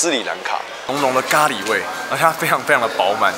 斯里兰卡，浓浓的咖喱味，而且它非常非常的饱满。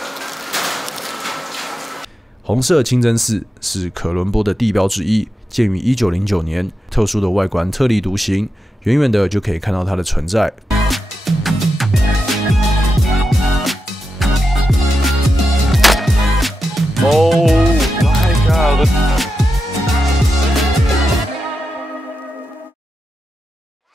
红色清真寺是可伦坡的地标之一，建于一九零九年，特殊的外观特立独行，远远的就可以看到它的存在。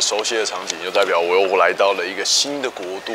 熟悉的场景，就代表我又来到了一个新的国度。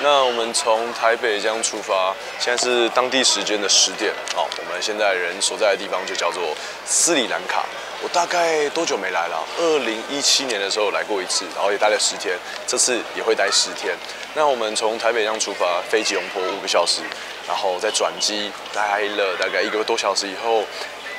那我们从台北这样出发，现在是当地时间的十点。好，我们现在人所在的地方就叫做斯里兰卡。我大概多久没来了？二零一七年的时候来过一次，然后也待了十天，这次也会待十天。那我们从台北这样出发，飞吉隆坡五个小时，然后再转机，待了大概一个多小时以后，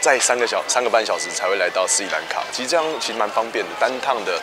再三个小三个半小时才会来到斯里兰卡。其实这样其实蛮方便的，单趟的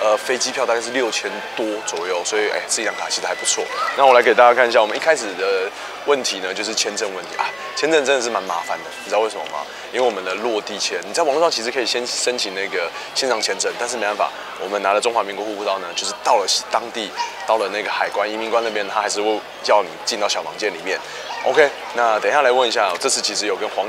呃飞机票大概是六千多左右，所以哎斯里兰卡其实还不错。那我来给大家看一下，我们一开始的问题呢就是签证问题啊，签证真的是蛮麻烦的，你知道为什么吗？因为我们的落地签，你在网络上其实可以先申请那个线上签证，但是没办法，我们拿了中华民国护照呢，就是到了当地，到了那个海关移民官那边，他还是会叫你进到小房间里面。OK，那等一下来问一下，这次其实有跟黄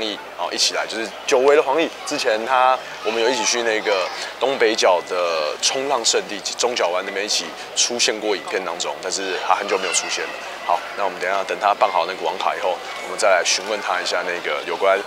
奕哦一起来，就是久违的黄奕，之前他我们有一起去那个东北角的冲浪圣地中角湾那边一起出现过影片当中，但是他很久没有出现了。好，那我们等一下等他办好那个网卡以后，我们再来询问他一下那个有关。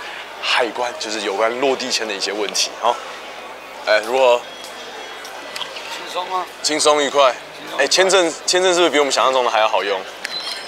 海关就是有关落地签的一些问题，好，哎，如何？轻松吗？轻松愉快。哎，签证签证是不是比我们想象中的还要好用？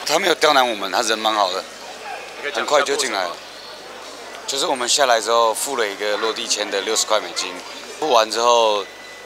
他没有刁难我们，他人蛮好的，很快就进来了。就是我们下来之后付了一个落地签的六十块美金，付完之后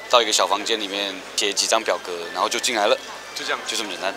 到一个小房间里面填几张表格，然后就进来了，就这样，就这么简单，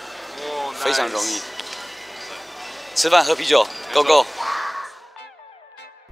非常容易。吃饭喝啤酒，Go Go。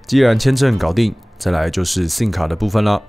既然签证搞定，再来就是 SIM 卡的部分了。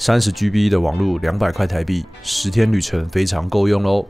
三十 GB 的网络，两百块台币，十天旅程非常够用喽。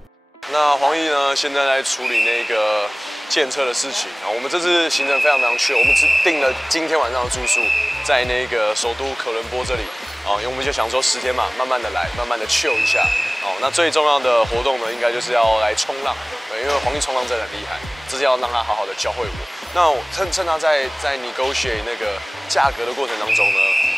那黄奕呢？现在在处理那个建车的事情啊。我们这次行程非常非常缺，我们只定了今天晚上的住宿，在那个首都可伦坡这里啊。因为我们就想说十天嘛，慢慢的来，慢慢的 chill 一下。哦，那最重要的活动呢，应该就是要来冲浪。对，因为黄奕冲浪真的很厉害，这是要让他好好的教会我。那趁趁他在在 negotiate 那个价格的过程当中呢，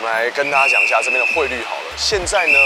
我们来跟大家讲一下这边的汇率好了。现在呢，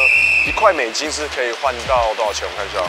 一块美金是可以换到多少钱？我看一下，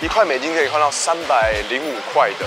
一块美金可以换到三百零五块的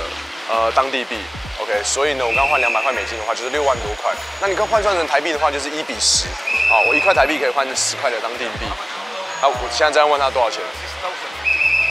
呃当地币。OK，所以呢，我刚换两百块美金的话，就是六万多块。那你刚换算成台币的话，就是一比十。啊，我一块台币可以换成十块的当地币。啊，我现在这样问他多少钱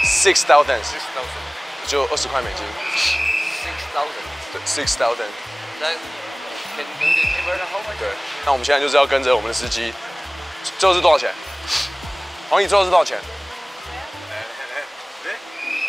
？Six thousand。Six thousand。就二十块美金。Six thousand。对，six thousand。对，那我们现在就是要跟着我们的司机，最后是多少钱？黄宇最后是多少钱？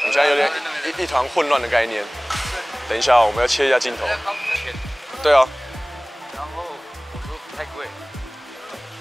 我们现在有点一一团混乱的概念。等一下，我们要切一下镜头。对啊。然后我说太贵，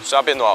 所以要变多少？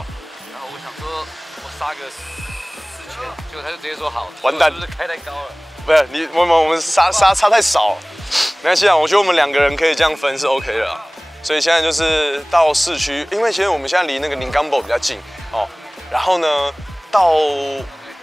然后我想说我杀个四千，结果他就直接说好。完蛋，是不是开太高了？不是你，我们我们杀杀差太少。没关系啊，我觉得我们两个人可以这样分是 OK 的啊。所以现在就是到市区，因为其实我们现在离那个宁冈堡比较近哦。然后呢，到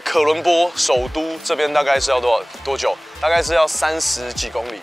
可伦坡首都这边大概是要多少多久？大概是要三十几公里。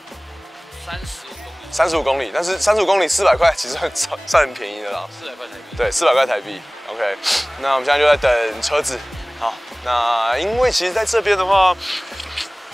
三十五公里。三十五公里，但是三十五公里四百块其实很 算很便宜的啦。四百块台币。对，四百块台币。OK，那我们现在就在等车子。好，那因为其实在这边的话，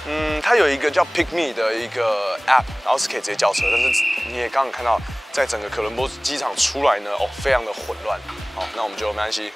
嗯，它有一个叫 Pick Me 的一个 App，然后是可以直接叫车。但是你也刚刚看到，在整个可伦坡机场出来呢，哦，非常的混乱。好，那我们就没关系，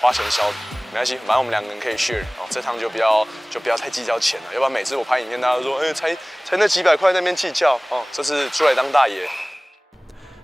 花钱消。没关系，反正我们两个人可以 share 哦。这趟就不要就不要太计较钱了，要不然每次我拍影片，大家都说，哎，才才那几百块那边计较哦。这次出来当大爷。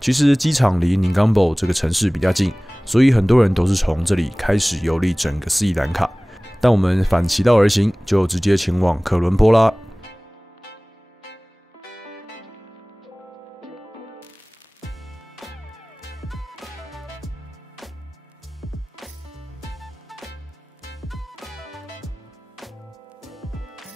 其实机场离宁冈堡这个城市比较近，所以很多人都是从这里开始游历整个斯里兰卡。但我们反其道而行，就直接前往可伦坡啦。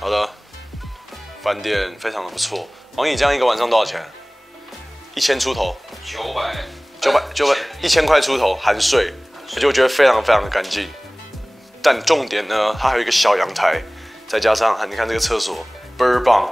好的，饭店非常的不错。黄毅，这样一个晚上多少钱？一千出头，九百，九百九百一千块出头含税，而且我觉得非常非常的干净。但重点呢，它还有一个小阳台，再加上你看这个厕所倍儿棒，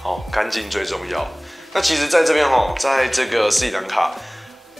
好干净最重要。那其实在这边哈，在这个斯里兰卡，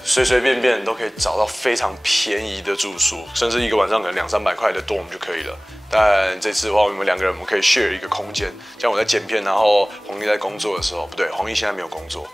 随随便便都可以找到非常便宜的住宿，甚至一个晚上可能两三百块的 dorm 就可以了。但这次的话，我们两个人我们可以 share 一个空间，像我在剪片，然后红衣在工作的时候，不对，红衣现在没有工作。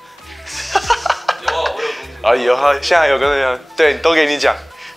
有啊，我有工作啊，有哈，现在有跟人讲，对，都给你讲，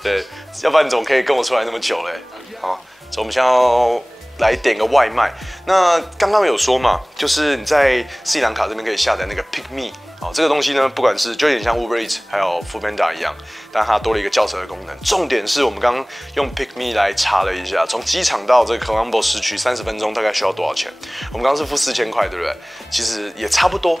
对，要不然你怎么可以跟我出来那么久嘞？好，所以我们先要来点个外卖。那刚刚有说嘛，就是你在斯里兰卡这边可以下载那个 Pick Me，哦，这个东西呢，不管是就有点像 Uber Eats 还有 Foodpanda 一样，但它多了一个叫车的功能。重点是我们刚刚用 Pick Me 来查了一下，从机场到这个 Colombo 市区三十分钟大概需要多少钱？我们刚刚是付四千块，对不对？其实也差不多。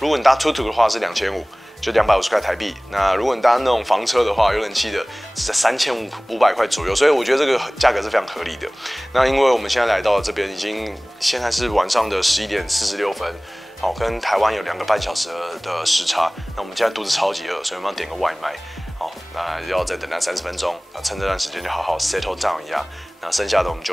如果你搭 Tutu 的话是两千五。就两百五十块台币。那如果你搭那种房车的话，有冷气的是在三千五五百块左右，所以我觉得这个价格是非常合理的。那因为我们现在来到这边，已经现在是晚上的十一点四十六分，好，跟台湾有两个半小时的时差。那我们现在肚子超级饿，所以我们要点个外卖。好，那要再等待三十分钟，那趁这段时间就好好 settle down 一下。那剩下的我们就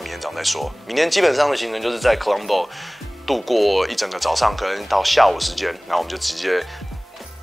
明天早上再说。明天基本上的行程就是在 Colombo 度过一整个早上，可能到下午时间，那我们就直接。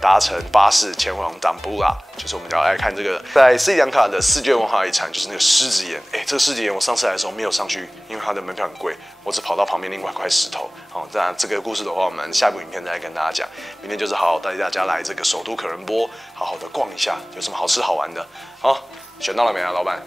搭乘巴士前往丹布拉，就是我们要来看这个在斯里兰卡的世界文化遗产，就是那个狮子岩。哎，这个狮子岩我上次来的时候没有上去，因为它的门票很贵，我只跑到旁边另外一块石头。好，那这个故事的话，我们下部影片再来跟大家讲。明天就是好好带大家来这个首都可伦坡，好好的逛一下，有什么好吃好玩的。好，选到了没啊，老板？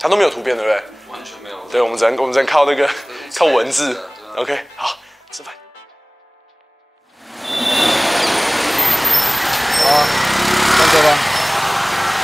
他都没有图片，对不对？完全没有。对，我们只能我们只能靠那个靠文字。OK，好，吃饭。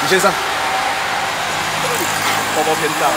你先上。包包偏大。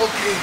OK。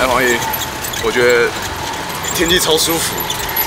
哎，黄姨，我觉得天气超舒服，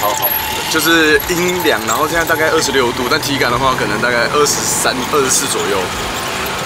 超好。就是阴凉，然后现在大概二十六度，但体感的话可能大概二十三、二十四左右，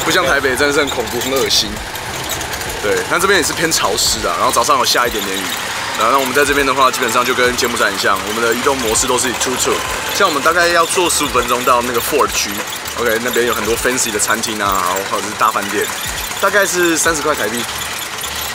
不像台北真的是很恐怖、很恶心。对，但这边也是偏潮湿的，然后早上有下一点点雨。然后那我们在这边的话，基本上就跟柬埔寨很像，我们的移动模式都是以 two two。像我们大概要坐十五分钟到那个 Four 区，OK，那边有很多 fancy 的餐厅啊，或者是大饭店，大概是三十块台币。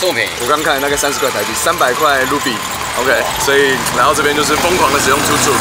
这么便宜？我刚看大概三十块台币，三百块卢比。OK，所以来到这边就是疯狂的使用出处。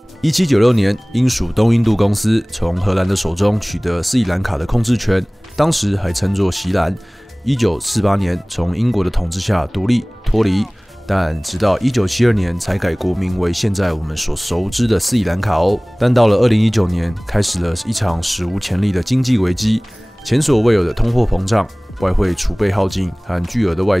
一七九六年，英属东印度公司从荷兰的手中取得斯里兰卡的控制权，当时还称作席兰。一九四八年，从英国的统治下独立脱离，但直到一九七二年才改国名为现在我们所熟知的斯里兰卡哦。但到了二零一九年，开始了一场史无前例的经济危机，前所未有的通货膨胀、外汇储备耗尽和巨额的外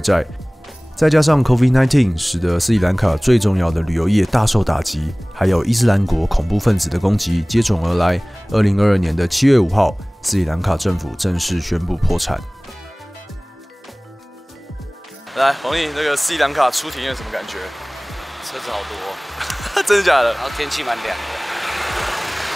债。再加上 COVID-19，使得斯里兰卡最重要的旅游业大受打击，还有伊斯兰国恐怖分子的攻击接踵而来。二零二二年的七月五号，斯里兰卡政府正式宣布破产。来，黄毅，那个斯里兰卡出庭有什么感觉？车子好多，真的假的？然后天气蛮凉的。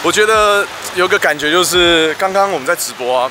我觉得有个感觉就是，刚刚我们在直播啊，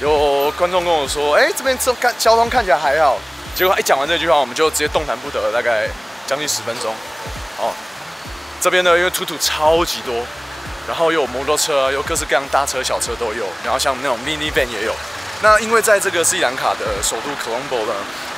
有观众跟我说，哎，这边这看交通看起来还好。结果一讲完这句话，我们就直接动弹不得了，大概将近十分钟。哦，这边呢，因为土土超级多，然后又有摩托车，有各式各样大车小车都有，然后像那种 mini van 也有。那因为在这个斯里兰卡的首都 Colombo 呢，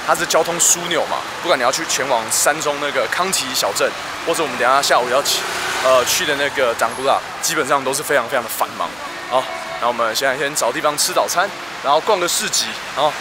它是交通枢纽嘛，不管你要去前往山中那个康奇小镇，或者我们等下下午要去呃去的那个当布拉，基本上都是非常非常的繁忙。那我们现在先找地方吃早餐，然后逛个市集，好。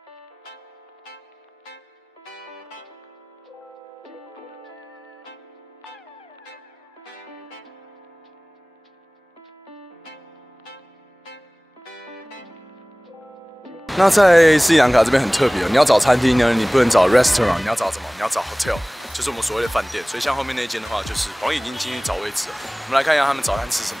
那在斯里兰卡这边很特别，你要找餐厅呢，你不能找 restaurant，你要找什么？你要找 hotel，就是我们所谓的饭店。所以像后面那间的话，就是黄已经进去找位置了。我们来看一下他们早餐吃什么。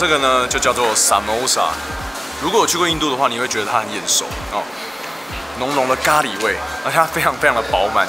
这个呢就叫做 samosa。如果有去过印度的话，你会觉得它很眼熟哦，浓浓的咖喱味，而且它非常非常的饱满。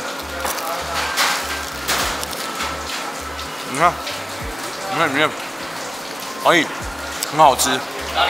你看，你看里面，哎，很好吃。咖喱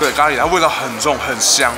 对，咖喱，它味道很重，很香。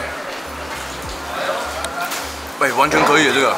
哎，完全可以这个。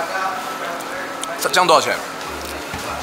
这这样多少钱？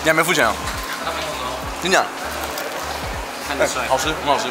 你还没付钱啊？真假？看得出来，好吃，很好吃。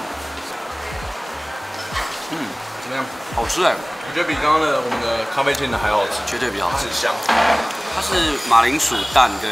嗯，怎么样？好吃哎！我觉得比刚刚的我们的咖啡店的还要好吃，绝对比较好吃很。香。它是马铃薯蛋跟，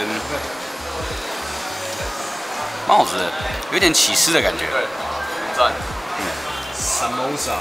蛮好吃的，有点起司的感觉。对，很赞。Samosa，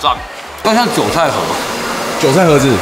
赞，有点像韭菜盒，韭菜盒子，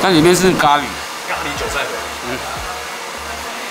但里面是咖喱，咖喱韭菜盒。嗯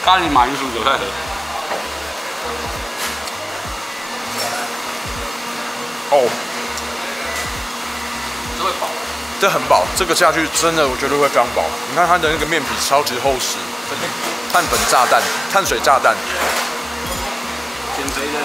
咖喱马铃薯韭菜盒。哦，这会饱，这很饱，这个下去真的我觉得会非常饱。你看它的那个面皮超级厚实，碳粉炸弹、碳水炸弹，减肥的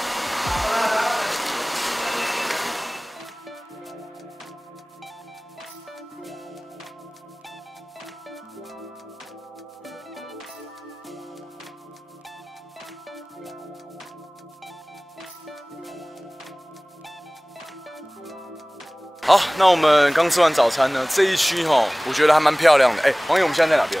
好，那我们刚吃完早餐呢，这一区哈，我觉得还蛮漂亮的。哎，王勇，我们现在在哪边？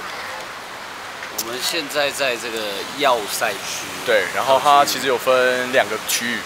我们现在在这个要塞区。对，然后它其实有分两个区域。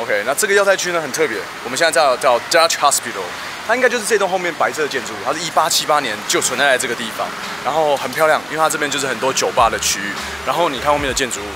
OK，那这个要塞区呢很特别，我们现在在叫 Dutch Hospital，它应该就是这栋后面白色的建筑物，它是一八七八年就存在在这个地方，然后很漂亮，因为它这边就是很多酒吧的区域。然后你看后面的建筑物，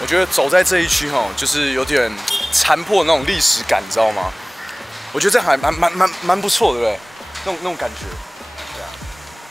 我觉得走在这一区哈，就是有点残破那种历史感，你知道吗？我觉得这样还蛮蛮蛮蛮不错，对不对？那种那种感觉。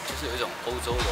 就是有一种欧洲的。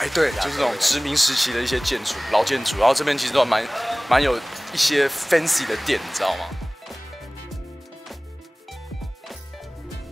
哎，对，就是那种殖民时期的一些建筑、老建筑，然后这边其实都蛮蛮有一些 fancy 的店，你知道吗？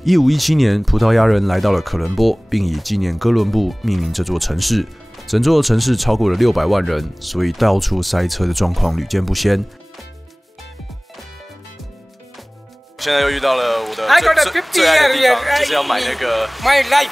一五一七年，葡萄牙人来到了可伦坡，并以纪念哥伦布命名这座城市。整座城市超过了六百万人，所以到处塞车的状况屡见不鲜。现在又遇到了我的最最爱的地方，就是要买那个，My life,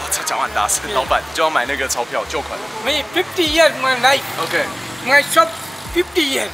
哇这讲话很大声，老板就要买那个钞票旧款。My fifty years my life, OK，my shop fifty years.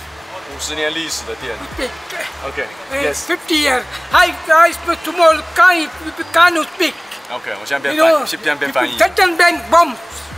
五十年历史的店。OK，Uh, Yes。Fifty years. I, I speak tomorrow, can, can you speak? OK，我现在 You 变翻，现在变翻译。Certain bank bomb,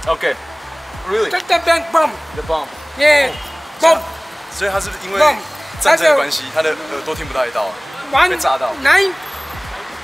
OK，Really？certain bank bomb, The bomb。yeah, bomb. 所以他是不是因为战争的关系，他的耳朵听不到一道。One, 被炸到。 nine,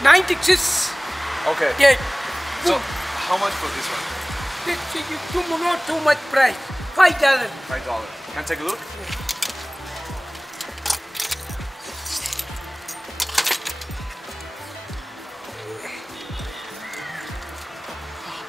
96, OK。 yeah. So how much for this one? This is too, not too much price, five dollars. Five dollar. Can I take a look?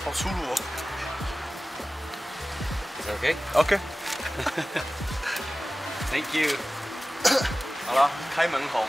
好粗鲁哦。 OK， OK， Thank you。好了，开门红。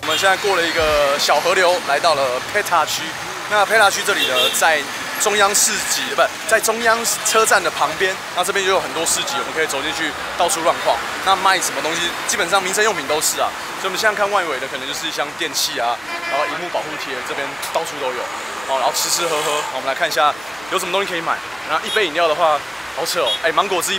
我们现在过了一个小河流，来到了佩塔区。那佩塔区这里呢，在中央市集，不在中央车站的旁边。那这边就有很多市集，我们可以走进去到处乱逛。那卖什么东西，基本上民生用品都是啊。所以我们现在看外围的，可能就是像电器啊，然后荧幕保护贴，这边到处都有。哦，然后吃吃喝喝，我们来看一下有什么东西可以买。然后一杯饮料的话，好扯哦，哎，芒果汁一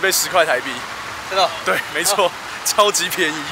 杯十块台币，真的？对，没错，超级便宜。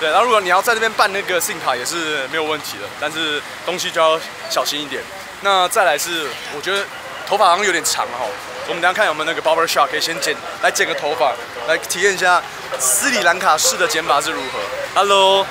对，然后如果你要在这边办那个信卡也是没有问题的，但是东西就要小心一点。那再来是，我觉得头发好像有点长哈，我们等下看有没有那个 barber shop 可以先剪，来剪个头发，来体验一下斯里兰卡式的剪法是如何。Hello。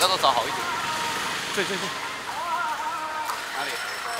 要不找好一点，对对对。哪里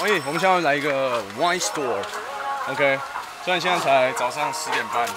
？OK，我们先要来一个 wine store，OK。虽然现在才早上十点半，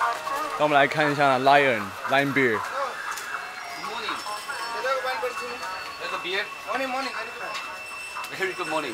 那我们来看一下 Lion Lion Beer。There's a beer. Morning, morning. Very good morning.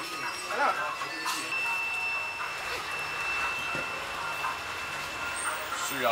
是啊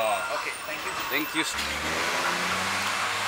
，Thank you.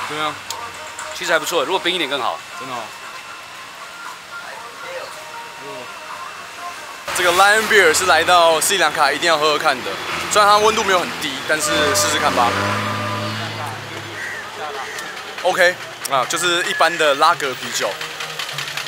怎么样？其实还不错，如果冰一点更好。真的、哦。这个 Lion Beer 是来到斯里兰卡一定要喝喝看的，虽然它温度没有很低，但是试试看吧。OK，啊，就是一般的拉格啤酒，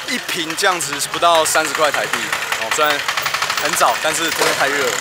一瓶这样子是不到三十块台币哦，虽然很早，但是真的太热了。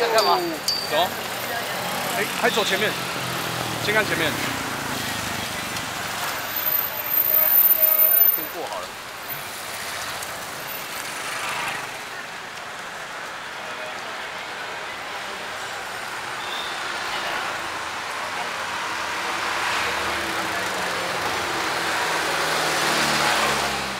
在干嘛？走。哎，还走前面，先看前面。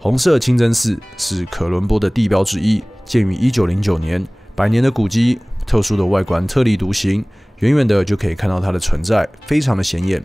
红色清真寺是可伦坡的地标之一，建于一九零九年，百年的古迹，特殊的外观特立独行，远远的就可以看到它的存在，非常的显眼。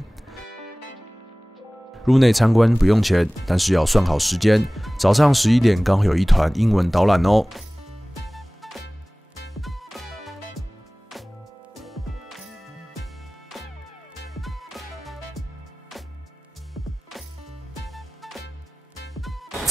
入内参观不用钱，但是要算好时间，早上十一点刚好有一团英文导览哦。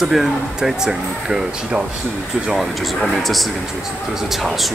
这边在整个祈祷室最重要的就是后面这四根柱子，这个是茶树。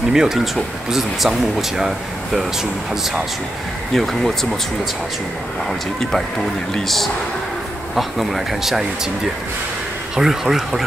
你没有听错，不是什么樟木或其他的树，它是茶树。你有看过这么粗的茶树吗？然后已经一百多年历史。好，那我们来看下一个景点。好热，好热，好热。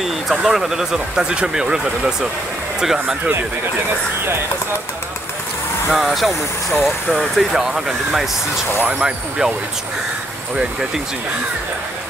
你找不到任何的垃圾桶，但是却没有任何的垃圾，这个还蛮特别的一个点。那像我们走的这一条，它可能就是卖丝绸啊、卖布料为主的。OK，你可以定制你的衣服。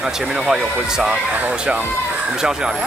那前面的话有婚纱，然后像我们现在要去哪里？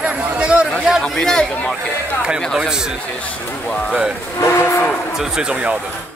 旁边的一个 market，看有没有东西吃一些食物啊。对，local food 这是最重要的。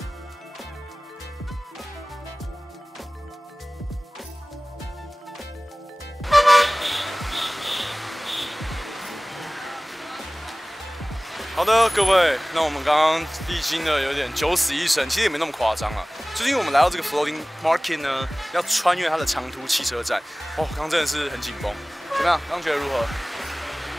各位，那我们刚刚历经了有点九死一生，其实也没那么夸张了。就是因为我们来到这个 floating market 呢，要穿越它的长途汽车站。哦，刚刚真的是很紧绷。怎么样？刚刚觉得如何？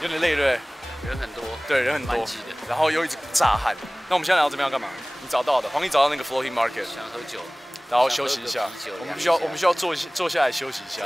有点累，对不对？人很多。对，人很多然后又一直炸汗。那我们现在来到这边要干嘛？你找到的，黄奕找到那个 floating market，想喝酒，然后休息一下。我们必须要，我们需要坐坐下来休息一下。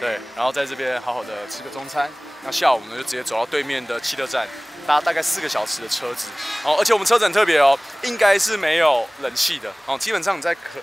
对，然后在这边好好的吃个中餐。那下午我们就直接走到对面的汽车站，搭大概四个小时的车子。哦，而且我们车子很特别哦，应该是没有冷气的。哦，基本上你在可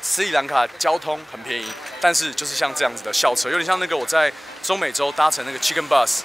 斯里兰卡交通很便宜，但是就是像这样子的校车，有点像那个我在中美洲搭乘那个 Chicken Bus，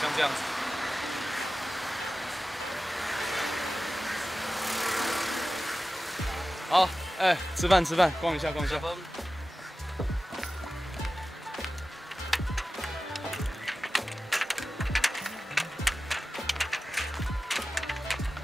像这样子。好，哎，吃饭吃饭，逛一下逛一下。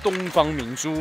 东方明珠，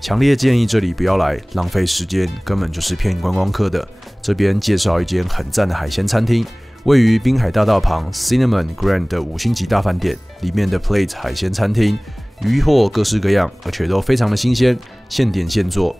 强烈建议这里不要来，浪费时间，根本就是骗观光客的。这边介绍一间很赞的海鲜餐厅，位于滨海大道旁 Cinnamon Grand 的五星级大饭店里面的 Plate 海鲜餐厅，鱼货各式各样，而且都非常的新鲜，现点现做。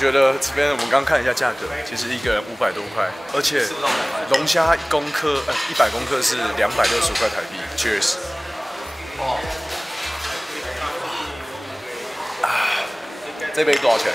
觉得这边我们刚看一下价格，其实一个人五百多块，而且龙虾一公克呃一百公克是两百六十五块台币，Cheers。啊，这杯多少钱？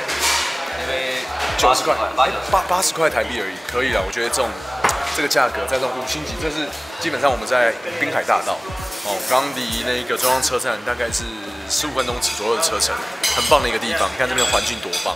这杯九十块，哎八八十块台币而已，可以了。我觉得这种这个价格，在这种五星级，这是基本上我们在滨海大道哦，刚离那个中央车站大概是十五分钟左右的车程，很棒的一个地方。你看这边的环境多棒。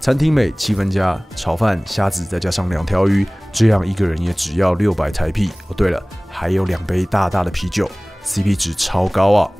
餐厅美，气氛佳，炒饭、虾子再加上两条鱼，这样一个人也只要六百台币。哦，对了，还有两杯大大的啤酒，CP 值超高啊！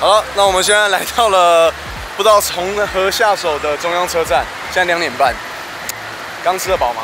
好了，那我们现在来到了不知道从何下手的中央车站，现在两点半。刚吃得饱吗？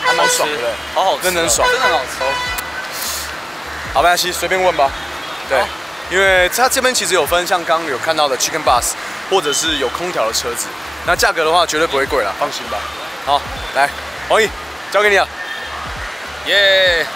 还蛮爽的？好好吃哦，真的很爽真的很好吃。好，没关系，随便问吧。对，因为它这边其实有分，像刚刚有看到的 Chicken Bus，或者是有空调的车子。那价格的话，绝对不会贵了，放心吧。好，来，黄奕，交给你了。耶！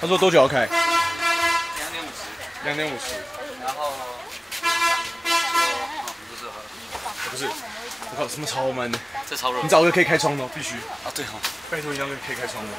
他说多久要开？两点五十。然后不是，我靠，什么超闷的？这超热你找个可以开窗的哦，必须。啊！对哦，拜托一定要可以开窗的，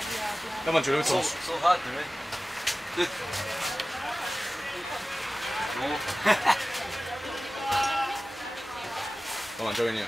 要不然绝对中暑。说话你们对。老板交给你了。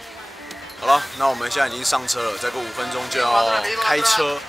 好了，那我们现在已经上车了，再过五分钟就要开车。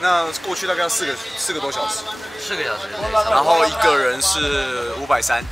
那过去大概要四个四个多小时，四个小时，然后一个人是五百三，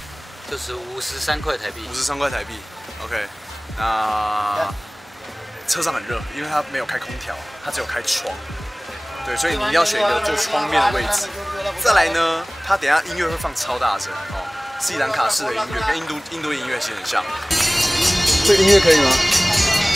就是五十三块台币五。十三块台币。OK，那车上很热，因为它没有开空调，它只有开窗。对，所以你要选一个就窗边的位置。再来呢，它等下音乐会放超大声哦，斯里兰卡式的音乐跟印度印度音乐其实很像。这音乐可以吗？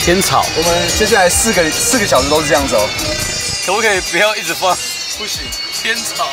天草，我们接下来四个四个小时都是这样子哦。可不可以不要一直放？不行，偏吵。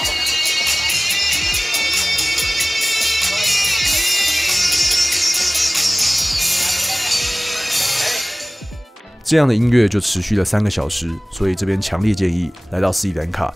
这样的音乐就持续了三个小时，所以这边强烈建议来到斯里兰卡，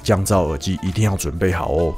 降噪耳机一定要准备好哦。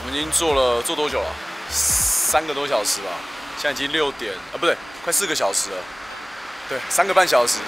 我们已经坐了坐多久了？三个多小时吧。现在已经六点啊，不对，快四个小时了。对，三个半小时。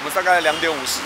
我们大概两点五十，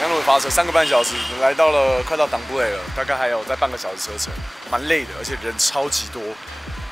两点五发车，三个半小时，来到了快到党布雷了，大概还有再半个小时车程，蛮累的，而且人超级多。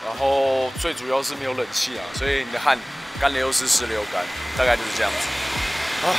然后最主要是没有冷气啊，所以你的汗干流湿，湿流干，大概就是这样子。啊，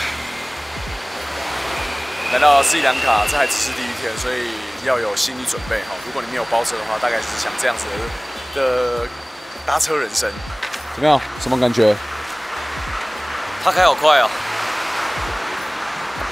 来到斯里兰卡，这还只是第一天，所以要有心理准备哈。如果你没有包车的话，大概是像这样子的搭车人生。怎么样？什么感觉？他开好快哦，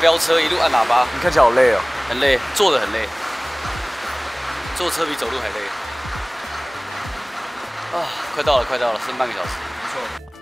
飙车一路按喇叭，你看起来好累哦。很累，坐的很累，坐车比走路还累。啊，快到了，快到了，剩半个小时。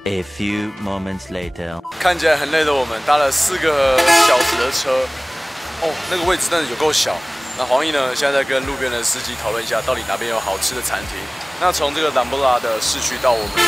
A few moments later. 看起来很累的我们搭了四个小时的车，哦，那个位置真的有够小。那黄奕呢，现在在跟路边的司机讨论一下，到底哪边有好吃的餐厅。那从这个兰博拉的市区到我们的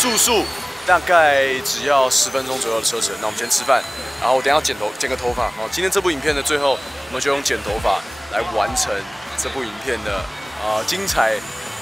住宿，大概只要十分钟左右的车程。那我们先吃饭，然后我等一下剪头剪个头发。哦，今天这部影片的最后，我们就用剪头发来完成这部影片的啊、精彩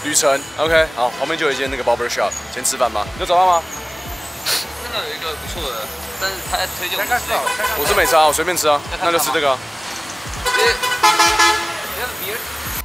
旅程。OK，好，旁边就有一间那个 barber shop，先吃饭吧。有找到吗？那个有一个不错的，但是他推荐我们吃这个。我是没吃啊，我随便吃啊，那就吃这个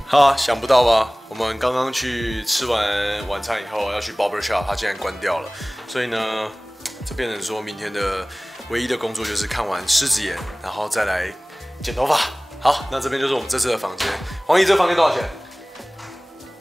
啊，想不到吧？我们刚刚去吃完晚餐以后，要去 barber shop，它竟然关掉了。所以呢，这变成说明天的唯一的工作就是看完狮子眼，然后再来剪头发。好，那这边就是我们这次的房间。黄奕，这个房间多少钱？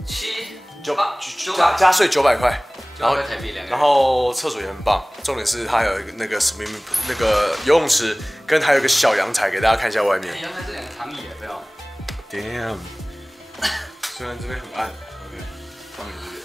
七九八九加百加税九百块。然后在台北两个然后厕所也很棒，重点是它有一个那个什么那个游泳池，跟还有一个小阳台给大家看一下外面。阳台这两个躺椅也不要。Damn，虽然这边很暗，OK，放你这边。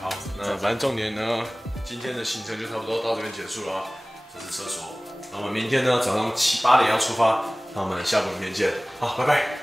好，那反正重点呢，今天的行程就差不多到这边结束了啊。这是厕所，那我们明天呢早上七八点要出发，那我们下部影片见，好，拜拜。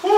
呼